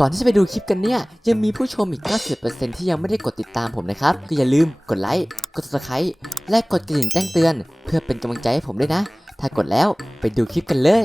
ก่อนที่จะไปดูคลิปกันเนี่ย ยังมีผู้ชมอีก 90%ที่ยังไม่ได้กดติดตามผมนะครับ ก็อย่าลืมกดไลค์ กด subscribe และกดกระดิ่งแจ้งเตือน เพื่อเป็นกำลังใจให้ผมด้วยนะ ถ้ากดแล้วไปดูคลิปกันเลย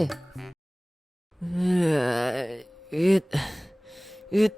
อึดอึด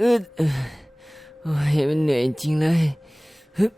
อึดโอ้ยมันเหนื่อยจริงเลยฮึบ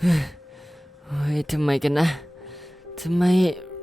เฮ้ยโอ้ยทำไมกันนะทำไม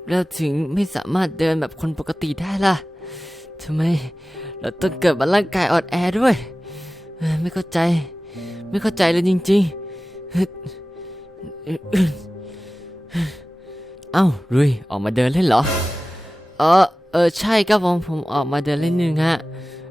เราถึงไม่สามารถเดินแบบคนปกติได้ล่ะ ทำไม เราต้องเกิดมาร่างกายอ่อนแอด้วย ไม่เข้าใจ ไม่เข้าใจเลยจริงๆ เอ้ารุยออกมาเดินเล่นเหรอ เออเออใช่ครับผมผมออกมาเดินเล่นนึงฮะ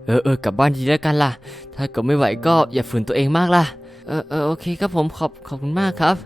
เออเออกลับบ้านดีแล้วกันล่ะ ถ้าเกิดไม่ไหวก็อย่าฝืนตัวเองมากล่ะ เออเออโอเคครับผมขอบขอบคุณมากครับ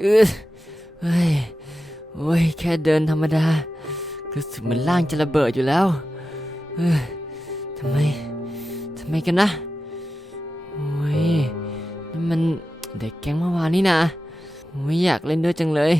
เออเฮ้ยโอ้ยแค่เดินธรรมดา รู้สึกเหมือนร่างจะระเบิดอยู่แล้ว เออทำไม ทำไมกันนะ โอ้ยนั่นมันเด็กแก๊งเมื่อวานนี่นะโอ้ยอยากเล่นด้วยจังเลย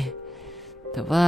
แต่ว่า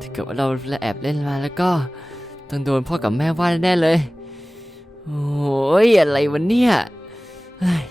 ถ้าเกิดว่าเราแอบเล่นมาแล้วก็ต้องโดนพ่อกับแม่ว่าแน่เลย โอ้ยอะไรวันเนี้ยเฮ้ย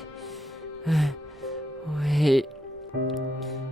โอ้ย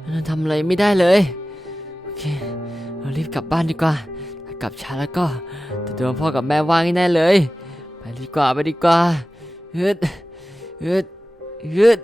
เราทำอะไรไม่ได้เลย โอเค เรารีบกลับบ้านดีกว่า กลับช้าแล้วก็จะโดนพ่อกับแม่ว่าแน่เลย ไปดีกว่าไปดีกว่าฮึดฮึดฮึด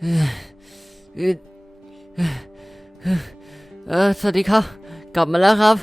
เฮ้ยฮึดเออสวัสดีครับ กลับมาแล้วครับ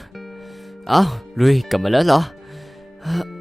เอ้าลุยกลับมาแล้วเหรอ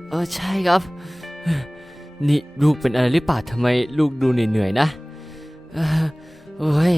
เออใช่ครับ นี่ลูกเป็นอะไรหรือเปล่าทำไมลูกดูเหนื่อยๆนะเออโอ้ย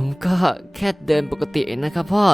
ผมก็แค่เดินปกติเองนะครับพ่อ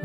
เอ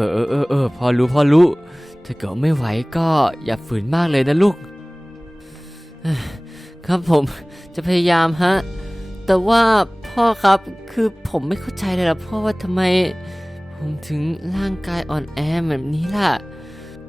อเออเออเออพอรู้พอรู้ ถ้าเกิดไม่ไหวก็อย่าฝืนมากเลยนะลูก ครับผมจะพยายามฮะ แต่ว่าพ่อครับคือผมไม่เข้าใจเลยล่ะพ่อว่าทำไม ผมถึงร่างกายอ่อนแอแบบนี้ล่ะ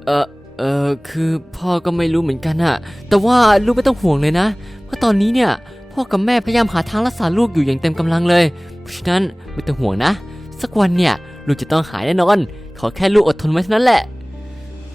เออเออคือพ่อก็ไม่รู้เหมือนกันอะแต่ว่าลูกไม่ต้องห่วงเลยนะ เพราะตอนนี้เนี่ย พ่อกับแม่พยายามหาทางรักษาลูกอยู่อย่างเต็มกำลังเลยเพราะฉะนั้นไม่ต้องห่วงนะ สักวันเนี่ยลูกจะต้องหายแน่นอน ขอแค่ลูกอดทนไว้เท่านั้นแหละ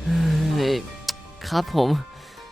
เฮ้ยครับผม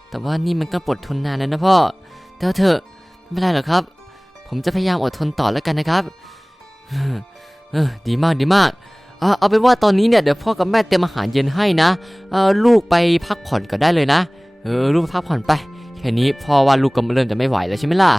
แต่ว่านี่มันก็ปวดทนนานแล้วนะพ่อแต่ว่าเถอะไม่เป็นไรหรอกครับ ผมจะพยายามอดทนต่อแล้วกันนะครับเออดีมากดีมากเอาเป็นว่าตอนนี้เนี่ยเดี๋ยวพ่อกับแม่เตรียมอาหารเย็นให้นะลูกไปพักผ่อนก็ได้เลยนะ เออลูกพักผ่อนไป แค่นี้พ่อว่าลูกก็เริ่มจะไม่ไหวแล้วใช่ไหมล่ะ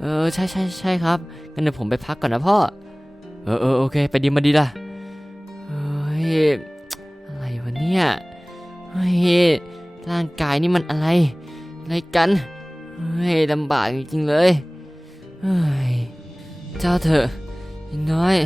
เออใช่ใช่ใช่ครับงั้นเดี๋ยวผมไปพักก่อนนะพ่อ เออเออโอเค ไปดีมาดีล่ะเฮ้ยอะไรวะเนี่ยเฮ้ยร่างกายนี่มันอะไรอะไรกันเฮ้ยลำบากจริงๆเลยเฮ้ยเจ้าเถอะอย่างน้อย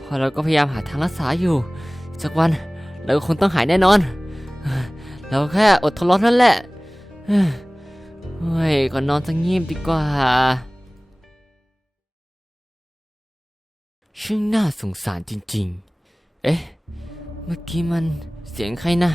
พอเราก็พยายามหาทางรักษาอยู่สักวันเราก็คงต้องหายแน่นอนเฮ้ยเราแค่อดทนรอนั้นแหละเฮ้ยเฮ้ยก่อนนอนสักงีบดีกว่า ช่างน่าสงสารจริงๆ เอ๊ะ เมื่อกี้มันเสียงใครนะ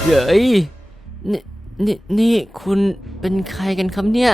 เฮ้ยนี่นี่นี่คุณเป็นใครกันครับเนี่ย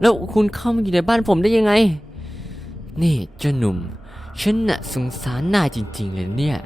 แล้วคุณเข้ามาอยู่ในบ้านผมได้ยังไง นี่เจ้าหนุ่ม ฉันน่ะสงสารนายจริง ๆ เลยเนี่ย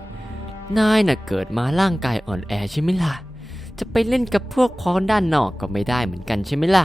นายน่ะเกิดมาร่างกายอ่อนแอใช่ไหมล่ะ จะไปเล่นกับพวกพ้องด้านนอกก็ไม่ได้เหมือนกันใช่ไหมล่ะ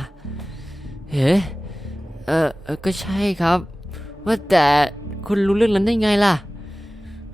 เฮ้ เออก็ใช่ครับ ว่าแต่คุณรู้เรื่องนั้นได้ไงล่ะ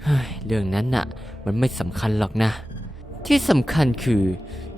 เฮ้ย เรื่องนั้นน่ะ มันไม่สำคัญหรอกนะ ที่สำคัญคือ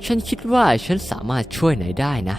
ฉันคิดว่าฉันสามารถช่วยนายได้นะ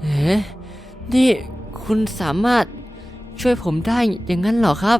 เอ๊ะ นี่คุณสามารถช่วยผมได้อย่างนั้นเหรอครับ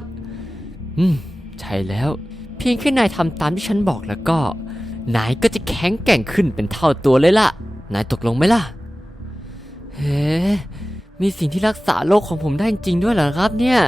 อืม ใช่แล้ว เพียงแค่นายทำตามที่ฉันบอกแล้วก็ นายก็จะแข็งแกร่งขึ้นเป็นเท่าตัวเลยล่ะ นายตกลงไหมล่ะ เฮ้ มีสิ่งที่รักษาโรคของผมได้จริงด้วยเหรอครับเนี่ย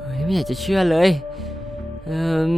เฮ้ยไม่อยากจะเชื่อเลยเออ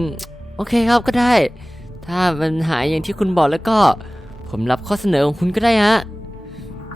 โอเคครับก็ได้ ถ้ามันหายอย่างที่คุณบอกแล้วก็ ผมรับข้อเสนอของคุณก็ได้ฮะ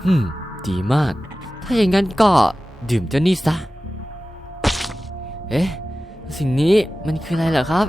อืมดีมาก ถ้าอย่างนั้นก็ดื่มเจ้านี่ซะ เอ๊ะ สิ่งนี้มันคืออะไรเหรอครับ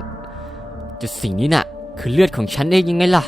จุดสิ่งนี้น่ะ คือเลือดของฉันเองยังไงล่ะ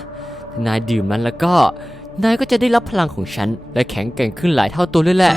ถ้านายดื่มมันแล้วก็ นายก็จะได้รับพลังของฉัน และแข็งแกร่งขึ้นหลายเท่าตัวเลยแหละ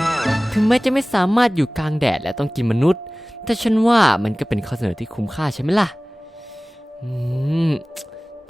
ถึงแม้จะไม่สามารถอยู่กลางแดดและต้องกินมนุษย์ แต่ฉันว่ามันก็เป็นข้อเสนอที่คุ้มค่าใช่ไหมล่ะ อืม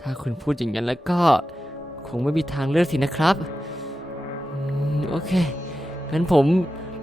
ถ้าคุณพูดอย่างนั้นแล้วก็ คงไม่มีทางเลือกสินะครับ อืม โอเค งั้นผม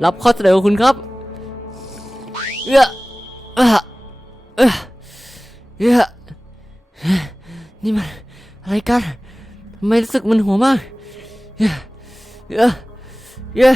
รับข้อเสนอของคุณครับ เอื้อเอื้อเอื้อเอื้อนี่มันอะไรกันทำไมรู้สึกมันหัวมาก เยอะเยอะเยอะ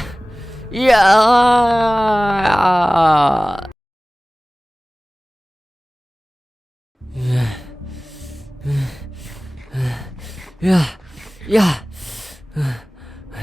ย่าย่า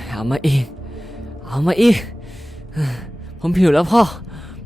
เอามาอีก เอามาอีก ผมผิวแล้วพ่อ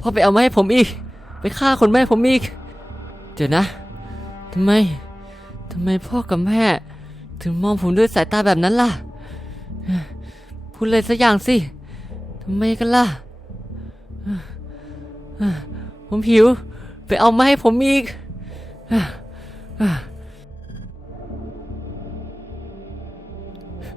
พ่อไปเอามาให้ผมอีก ไปฆ่าคนแม่ผมอีก เดี๋ยวนะ ทำไม ทำไมพ่อกับแม่ ถึงมองผมด้วยสายตาแบบนั้นล่ะ พูดเลยสักอย่างสิทำไมกันล่ะ ผมผิว ไปเอามาให้ผมอีก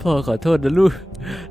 พ่อขอโทษนะลูก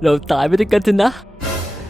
เราตายไปด้วยกันเถอะนะ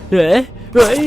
เฮ้ย เฮ้ย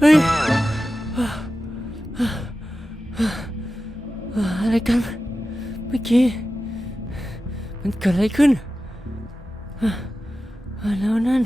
เฮ้ย อะไรกัน เมื่อกี้ มันเกิดอะไรขึ้น แล้วนั่น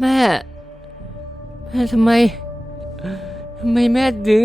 แม่ แม่ทำไมทำไมแม่ดึง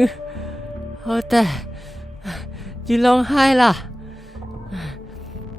เอาแต่ยืนร้องไห้ล่ะ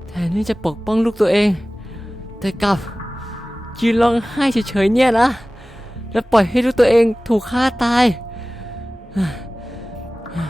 แทนที่จะปกป้องลูกตัวเอง แต่กลับยืนร้องไห้เฉยๆเนี่ยนะแล้วปล่อยให้ลูกตัวเองถูกฆ่าตาย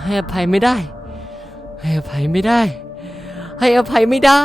ให้อภัยไม่ได้ ให้อภัยไม่ได้ ให้อภัยไม่ได้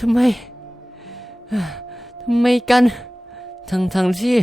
ทำไมทำไมกัน ทั้งทั้งที่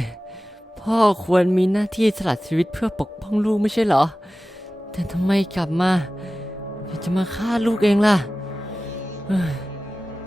พ่อควรมีหน้าที่สละชีวิตเพื่อปกป้องลูกไม่ใช่เหรอ แต่ทำไมกลับมาจะมาฆ่าลูกเองล่ะ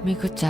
ไม่เข้าใจ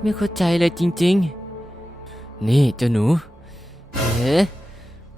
ไม่เข้าใจเลยจริง ๆ นี่เจ้าหนู เอ๊ะ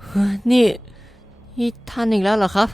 เฮ้นี่นี่ท่านอีกแล้วเหรอครับ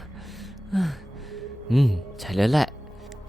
อืม ใช่แล้วแหละ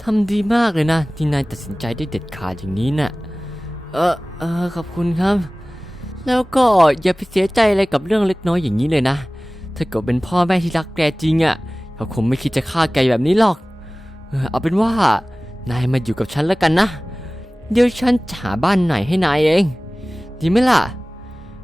ทำดีมากเลยนะ ที่นายตัดสินใจได้เด็ดขาดอย่างนี้น่ะ เออเออขอบคุณครับ แล้วก็อย่าไปเสียใจอะไรกับเรื่องเล็กน้อยอย่างนี้เลยนะ ถ้าเกิดเป็นพ่อแม่ที่รักแกจริงอะ่ะเขาคงไม่คิดจะฆ่าแกแบบนี้หรอก เอาเป็นว่านายมาอยู่กับฉันแล้วกันนะ เดี๋ยวฉันหาบ้านไหนให้นายเอง ดีไหมล่ะ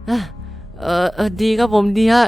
เออเออดีครับผมดีฮะ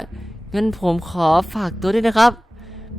งั้นผมขอฝากตัวด้วยนะครับ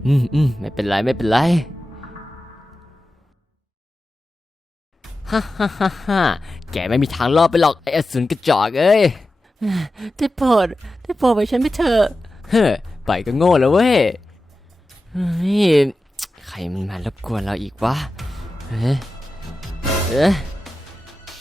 อืมอืมไม่เป็นไรไม่เป็นไร ฮ่าฮ่าฮ่าฮ่าแกไม่มีทางรอดไปหรอกไอ้อสูรกระจอกเอ้ยได้โปรดได้โปรดไปฉันไปเถอะเฮ้อไปก็โง่แล้วเว้ยเฮ้ยใครมันมารบกวนเราอีกวะเฮ้ยเอ้ย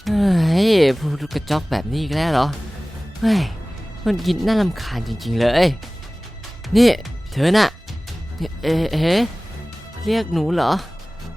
เฮ้ยพูดลูกกระจอกแบบนี้อีกแล้วเหรอเฮ้ยมันกินน่ารำคาญจริง ๆ เลย นี่ เธอน่ะเนี่ยเอ๊ะเอ๊ะเรียกหนูเหรอ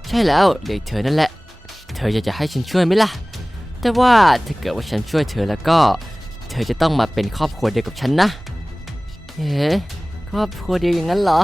ใช่แล้วเรียกเธอนั่นแหละ เธออยากจะให้ฉันช่วยไหมล่ะ แต่ว่าถ้าเกิดว่าฉันช่วยเธอแล้วก็ เธอจะต้องมาเป็นครอบครัวเดียวกับฉันนะเอ๊ะครอบครัวเดียวอย่างนั้นเหรอ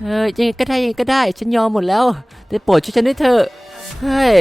เออยังไงก็ได้ยังไงก็ได้ ฉันยอมหมดแล้ว แต่โปรดช่วยฉันด้วยเถอะเฮ้ย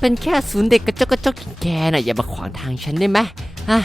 เป็นแค่ศูนย์เด็กกระจกกระจกอย่างแกน่ะอย่ามาขวางทางฉันได้ไหมฮะ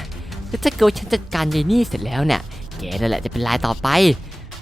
แล้วถ้าเกิดฉันจัดการยายนี่เสร็จแล้วเนี่ย แกนั่นแหละจะเป็นลายต่อไป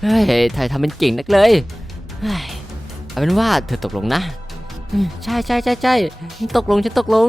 เฮ้ยเธอทำเป็นเก่งนักเลย เฮ้ย เอาเป็นว่าเธอตกลงนะ ใช่ใช่ใช่ใช่ฉันตกลงฉันตกลง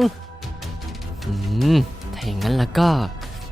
อืม ถ้าอย่างนั้นแล้วก็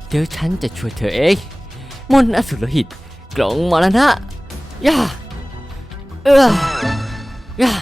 เดี๋ยวฉันจะช่วยเธอเองมนต์อสุรหิตกล่องมรณะย่าเออย่า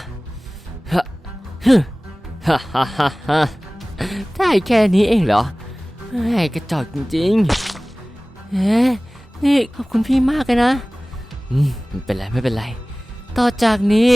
ฮะฮึฮ่าฮ่าฮ่าฮ่าได้แค่นี้เองเหรอไอ้กระจอกจริงๆเอ๊ะนี่ขอบคุณพี่มากเลยนะ อืมไม่เป็นไรไม่เป็นไร ต่อจากนี้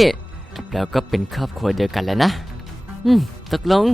เราก็เป็นครอบครัวเดียวกันแล้วนะ อืม ตกลง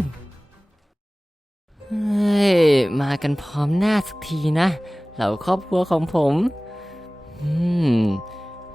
เฮ้ย มากันพร้อมหน้าสักทีนะ เหล่าครอบครัวของผม อืม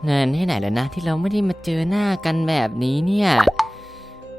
นานที่ไหนแล้วนะ ที่เราไม่ได้มาเจอหน้ากันแบบนี้เนี่ย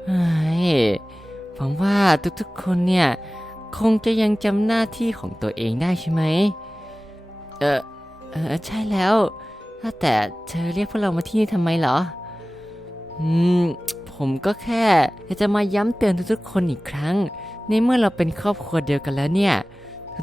เฮ้ยผมว่าทุกๆคนเนี่ย คงจะยังจำหน้าที่ของตัวเองได้ใช่ไหม เออเออใช่แล้ว แต่เธอเรียกพวกเรามาที่นี่ทำไมเหรอ อืม ผมก็แค่จะมาย้ำเตือนทุกๆคนอีกครั้ง ในเมื่อเราเป็นครอบครัวเดียวกันแล้วเนี่ย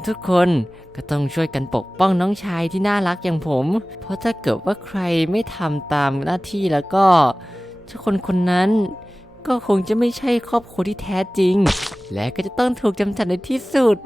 ทุกคนก็ต้องช่วยกันปกป้องน้องชายที่น่ารักอย่างผม เพราะถ้าเกิดว่าใครไม่ทำตามหน้าที่แล้วก็เจ้าคนคนนั้น ก็คงจะไม่ใช่ครอบครัวที่แท้จริง และก็จะต้องถูกกำจัดในที่สุด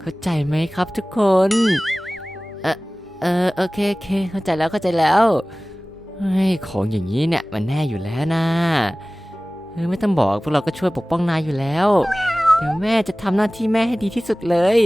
เข้าใจไหมครับทุกคน เออเออโอเคโอเค เข้าใจแล้วเข้าใจแล้ว เฮ้ยของอย่างนี้เนี่ยมันแน่อยู่แล้วนะเออไม่ต้องบอกพวกเราก็ช่วยปกป้องนายอยู่แล้ว เดี๋ยวแม่จะทำหน้าที่แม่ให้ดีที่สุดเลย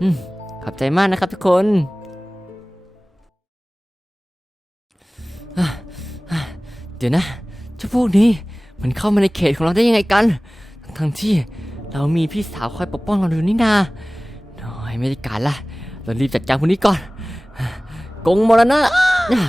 อขอบใจมากนะครับทุกคนเดี๋ยวนะเจ้าพวกนี้มันเข้ามาในเขตของเราได้ยังไงกัน ทั้งที่เรามีพี่สาวคอยปกป้องเราอยู่นี่นาน้อยไม่ได้การละเรารีบจัดการพวกนี้ก่อนกงมรณะะ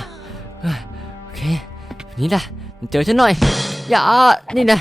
เคนี่นะเจอฉันหน่อย อย่า นี่นะ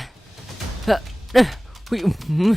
เอ่อเอ่ออุ้ยอื้อหือ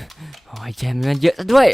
โอ้ยแจมมันเยอะซะด้วย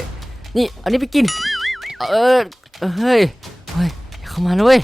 นี่อันนี้ไปกิน เออเฮ้ยเฮ้ยเข้ามาเลยเว้ย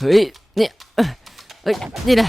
เฮ้ยนี่เอ้ยนี่นะ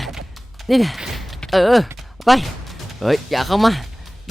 นี่นะเออไปเฮ้ยอย่าเข้ามา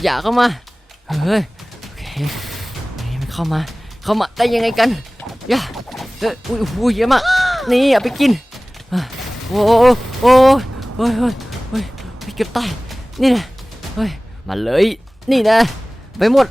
อย่าเข้ามาเฮ้ยโอเคนี่มันเข้ามา เข้ามาได้ยังไงกันอย่าเอยอุ้ยอุ้ยเยอะมากนี่เอาไปกินอะ โอ้โอ้โอ้โอ้ยโอ้ยโอ้ยโอ้ยเก็บใต้นี่นะเฮ้ยมาเลยนี่นะไปหมด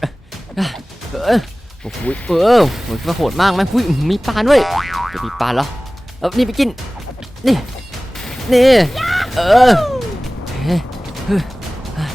เออโอ้โหเออโหมันโหดมากไหมหุ้ยมีปลาด้วยจะมีปลาเหรอเอานี่ไปกินนี่นี่เออเฮ้ยเฮ้ยเฮ้ย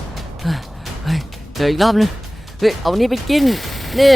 เฮ้ยเจออีกรอบนึงเฮ้ยเอานี่ไปกินนี่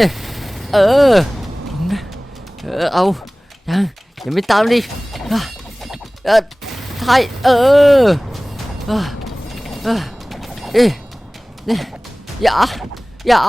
เออเออเอายังยังไม่ตามดิอะเออ ไทยเออเออเออเอ๊ะนี่อย่าอย่า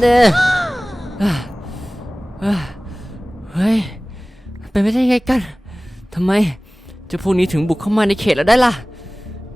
เนี่ยอะอะเฮ้ยเป็นไม่ได้ไงกันทำไมเจ้าพวกนี้ถึงบุกเข้ามาในเขตเราได้ล่ะ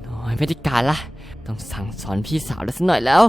น้อยไม่ได้การละต้องสั่งสอนพี่สาวแล้วสักหน่อยแล้ว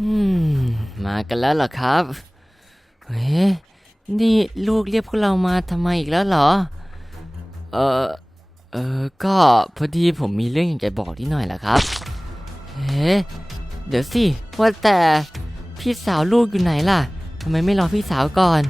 อืมมากันแล้วเหรอครับเฮ้ย นี่ลูกเรียกพวกเรามาทำไมอีกแล้วเหรอ เออเออก็พอดีผมมีเรื่องอยากจะบอกนิดหน่อยแหละครับเอ๊ะเดี๋ยวสิ ว่าแต่พี่สาวลูกอยู่ไหนล่ะทำไมไม่รอพี่สาวก่อน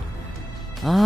อ๋อ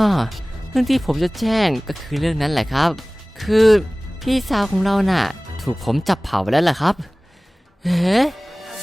เรื่องที่ผมจะแจ้งก็คือเรื่องนั้นแหละครับ คือพี่สาวของเราน่ะ ถูกผมจับเผาไปแล้วแหละครับเอ๊ะ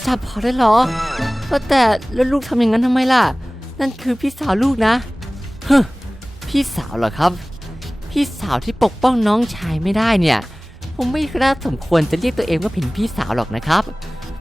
จับเผาได้เหรอว่าแต่แล้วลูกทำอย่างนั้นทำไมล่ะ นั่นคือพี่สาวลูกนะ เฮ้พี่สาวเหรอครับ พี่สาวที่ปกป้องน้องชายไม่ได้เนี่ย ผมไม่น่าสมควรจะเรียกตัวเองว่าเป็นพี่สาวหรอกนะครับ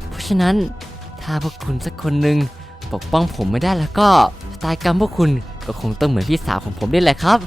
เพราะฉะนั้นถ้าพวกคุณสักคนหนึ่งปกป้องผมไม่ได้แล้วก็ชะตากรรมพวกคุณก็คงต้องเหมือนพี่สาวของผมนี่แหละครับ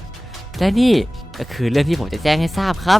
และนี่ก็คือเรื่องที่ผมจะแจ้งให้ทราบครับ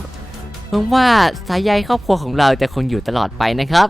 หวังว่าสายใยครอบครัวของเราจะคงอยู่ตลอดไปนะครับ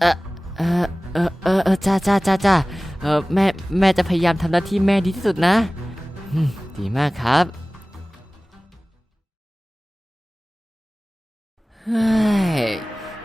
เออเออเออเออจ้าจ้าจ้าจ้าเออแม่แม่จะพยายามทำหน้าที่แม่ดีที่สุดนะ ดีมากครับ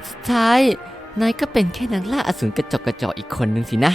สุดท้าย นายก็เป็นแค่นักล่าอสูรกระจกกระจอกอีกคนนึงสินะ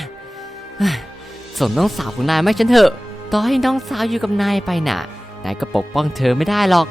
สมน้องสาวของนายไหมฉันเถอะ ต่อให้น้องสาวอยู่กับนายไปน่ะ นายก็ปกป้องเธอไม่ได้หรอก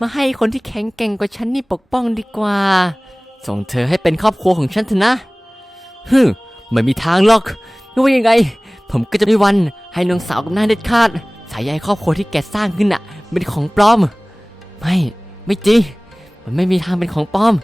มาให้คนที่แข็งแกร่งกว่าฉันนี่ปกป้องดีกว่า ส่งเธอให้เป็นครอบครัวของฉันเถอะนะฮึไม่มีทางหรอกไม่ว่ายังไง ผมก็จะไม่วันให้น้องสาวกับนายเด็ดขาด สายใยครอบครัวที่แกสร้างขึ้นน่ะ เป็นของปลอม ไม่ไม่จริง มันไม่มีทางเป็นของปลอม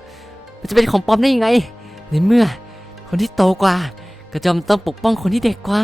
มันจะเป็นของปลอมได้ยังไง ในเมื่อ คนที่โตกว่า ก็จำต้องปกป้องคนที่เด็กกว่า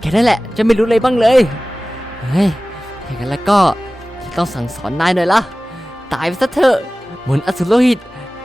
แกนั่นแหละ จะไม่รู้เลยบ้างเลยเฮ้ยอย่างนั้นแล้วก็จะต้องสั่งสอนนายหน่อยละตายไปซะเถอะเหมือนอสุรโลหิต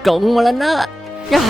กงมาแล้วนะยา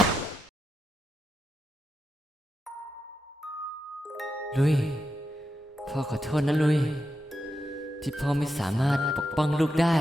ลุย พ่อขอโทษนะลุย ที่พ่อไม่สามารถปกป้องลูกได้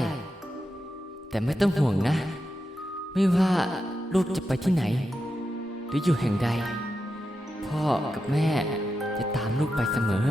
แต่ไม่ต้องห่วงนะ ไม่ว่าลูกจะไปที่ไหน หรืออยู่แห่งใด พ่อกับแม่จะตามลูกไปเสมอ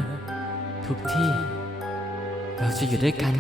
ทุกที่ เราจะอยู่ด้วยกัน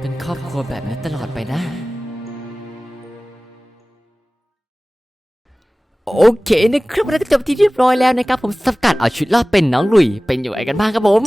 เป็นครอบครัวแบบนี้ตลอดไปนะ โอเคนะครับเราก็จบที่เรียบร้อยแล้วนะครับผมสกัดเอาชุดรอดเป็นน้องลุยเป็นอยู่ไงกันบ้างครับผม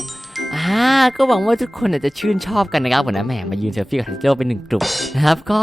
อ่าก็หวังว่าทุกคนอาจจะชื่นชอบกันนะครับผมนะแหมมายืนเซลฟี่กับทันจิโร่เป็นหนึ่งกลุ่มนะครับก็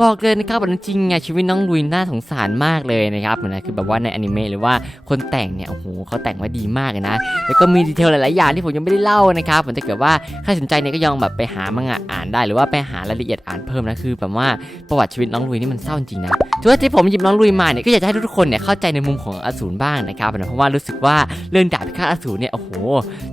บอกเลยนะครับว่าจริงไงชีวิตน้องลุยน่าสงสารมากเลยนะครับผมนะคือแบบว่าในอนิเมะหรือว่าคนแต่งเนี่ยโอ้โหเขาแต่งมาดีมากเลยนะแล้วก็มีดีเทลหลายๆอย่างที่ผมยังไม่ได้เล่านะครับผมถ้าเกิดว่าใครสนใจเนี่ยก็ยองแบบไปหามังงะอ่านได้ หรือว่าไปหารายละเอียดอ่านเพิ่มนะคือแบบว่าประวัติชีวิตน้องลุยนี่มันเศร้าจริงนะถือว่าที่ผมหยิบน้องลุยมาเนี่ยก็อยากจะให้ทุกๆคนเนี่ยเข้าใจในมุมของอสูรบ้างนะครับเพราะว่ารู้สึกว่าเรื่องดาบพิฆาตอสูรเนี่ยโอ้โห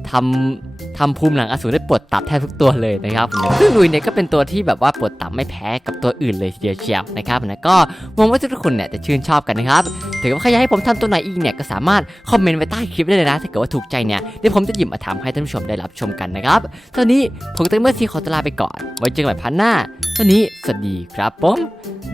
ทำ ทำภูมิหลังอสูรได้ปวดตับแทบทุกตัวเลยนะครับซึ่งลุยเนี่ยก็เป็นตัวที่แบบว่าปวดตับไม่แพ้กับตัวอื่นเลยทีเดียวเชียวนะครับนะก็หวังว่าทุกคนเนี่ยจะชื่นชอบกันนะครับถือว่าใครอยากให้ผมทำตัวไหนอีกเนี่ยก็สามารถคอมเมนต์ไว้ใต้คลิปได้เลยนะถ้าเกิดว่าถูกใจเนี่ยเดี๋ยวผมจะหยิบมาทำให้ท่านผู้ชมได้รับชมกันนะครับตอนนี้ผมกับเมื่อซีขอตลาไปก่อน ไว้เจอกันใหม่พันหน้าตอนนี้สวัสดีครับผม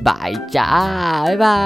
บายจ้าบ๊ายบา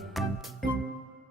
ย